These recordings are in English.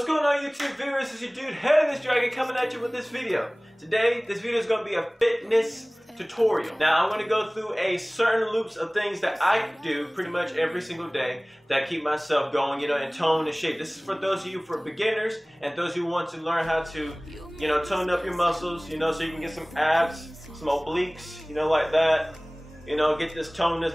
What's going on YouTube viewers? It's your dude Jeremias Dragon coming at you with this video. Today, this video is going to be a fitness tutorial. Now, I'm going to go through a certain loops of things that I do pretty much every single day that keep myself going, you know, in tone and shape. This is for those of you for beginners and those who want to learn how to, you know, tone up your muscles, you know, so you can get some abs, some obliques, you know, like that you know, get this toneness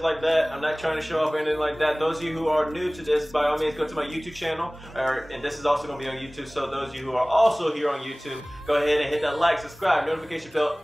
like that. I'm not trying to show off anything like that. Those of you who are new to this, by all means, go to my YouTube channel, or, and this is also going to be on YouTube. So those of you who are also here on YouTube, go ahead and hit that like, subscribe, notification bell,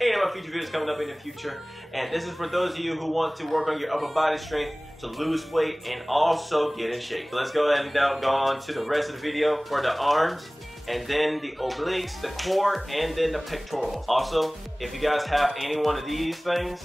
any of my future videos coming up in the future. And this is for those of you who want to work on your upper body strength to lose weight and also get in shape. So let's go ahead and now go on to the rest of the video for the arms and then the obliques, the core, and then the pectorals. Also, if you guys have any one of these things,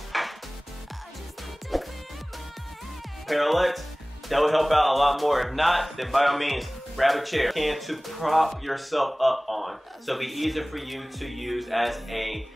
parallettes, that would help out a lot more. If not, then by all means, grab a chair can to prop yourself up on. So it'll be easier for you to use as a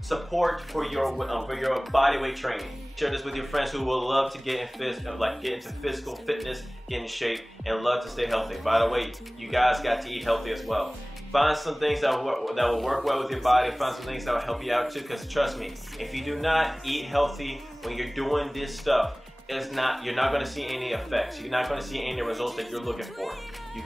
support for your um, for your body weight training. Share this with your friends who will love to get in phys uh, like get into physical fitness, get in shape, and love to stay healthy. By the way, you guys got to eat healthy as well. Find some things that will, that will work well with your body. Find some things that will help you out too. Because trust me, if you do not eat healthy when you're doing this stuff, it's not you're not going to see any effects. You're not going to see any results that you're looking for. You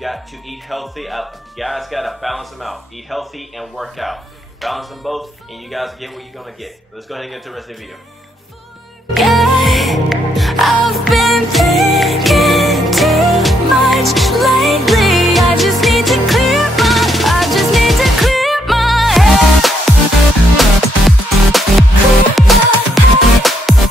got to eat healthy. Uh, guys got to balance them out. Eat healthy and work out. Balance them both and you guys get what you're going to get. Let's go ahead and get to the rest of the video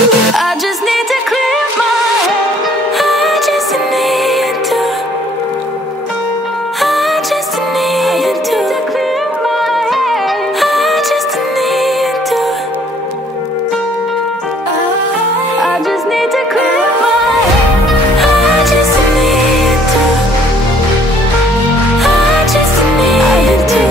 I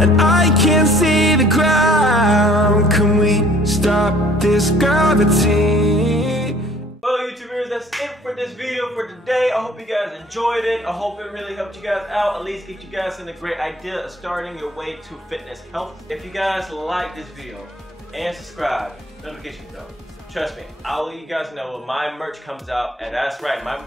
And I can't see the ground Can we stop this gravity? Well YouTubers, that's it for this video for today. I hope you guys enjoyed it. I hope it really helped you guys out. At least get you guys in a great idea of starting your way to fitness health. If you guys like this video and subscribe, notification bell. Trust me, I'll let you guys know when my merch comes out, and that's right, my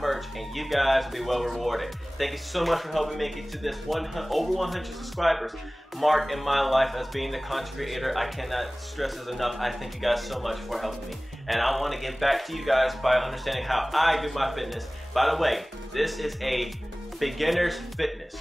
merch, and you guys will be well rewarded. Thank you so much for helping make it to this 100, over 100 subscribers mark in my life as being the content creator. I cannot stress this enough. I thank you guys so much for helping me. And I want to give back to you guys by understanding how I do my fitness. By the way, this is a beginner's fitness.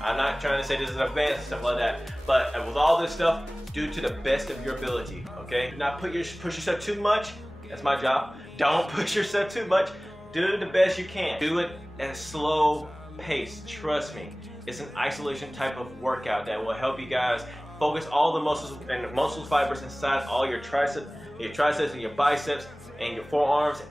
I'm not trying to say this is advanced stuff like that, but with all this stuff, do to the best of your ability, okay? Do not put your, push yourself too much, That's my job. Don't push yourself too much. Do the best you can. Do it at a slow pace. Trust me. It's an isolation type of workout that will help you guys focus all the muscles and muscle fibers inside all your triceps, your triceps and your biceps and your forearms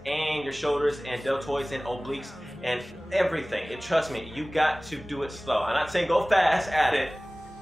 and your shoulders and deltoids and obliques and everything. And trust me, you got to do it slow. I'm not saying go fast at it.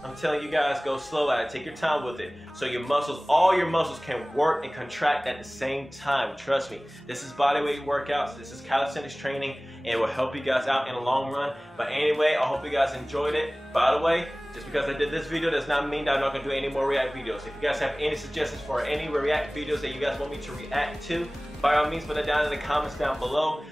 I'm telling you guys, go slow at it. Take your time with it. So your muscles, all your muscles can work and contract at the same time. Trust me. This is bodyweight workouts. This is calisthenics training. And it will help you guys out in the long run. But anyway, I hope you guys enjoyed it. By the way, just because I did this video does not mean that I'm not going to do any more react videos. If you guys have any suggestions for any react videos that you guys want me to react to, by all means put it down in the comments down below.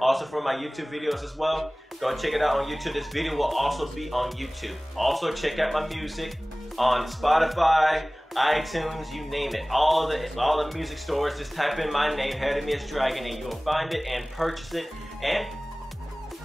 Also for my YouTube videos as well. Go check it out on YouTube. This video will also be on YouTube. Also check out my music on Spotify, iTunes, you name it. All the all the music stores, just type in my name, Jeremias Dragon, and you'll find it and purchase it. And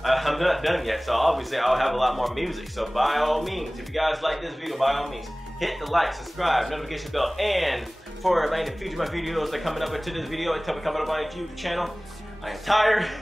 I'm not done yet, so obviously I'll have a lot more music. So by all means, if you guys like this video, by all means, hit the like, subscribe, notification bell, and for any future my videos that are coming up into this video, it's coming up on my YouTube channel. I am tired.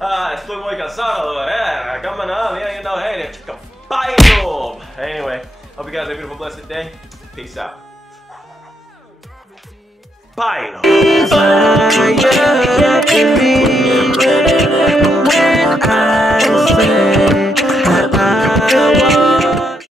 Ah, estoy muy cansado, eh? Coming up, yeah, you know, hey, chica. Anyway, hope you guys have a beautiful, blessed day. Peace out. Bye.